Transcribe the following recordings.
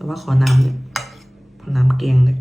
แต่ว่าขอน้ำเนี่ยขอน้ำแกงเนี่ย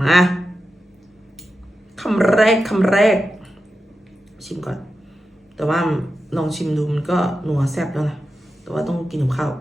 มาคำแรกคำแรก ชิมก่อน แต่ว่าลองชิมดูมันก็นัวแซ่บแล้วนะแต่ว่าต้องกินกับข้าว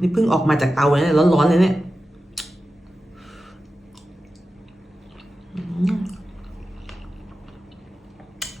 นี่เพิ่งออกมาจากเตาเลยเนี่ยร้อนๆเลยเนี่ย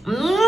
อืม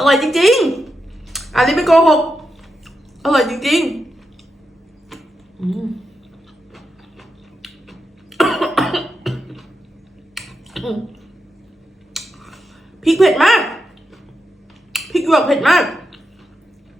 อร่อยจริง ๆ อันนี้ไม่โกหก อร่อยจริงๆอืมพริกเผ็ดมาก พริกหยวกเผ็ดมาก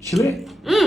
Chili? อืม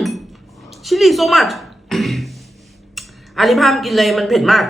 ชิลลี่ so much อาริพามกินเลยมันเผ็ดมาก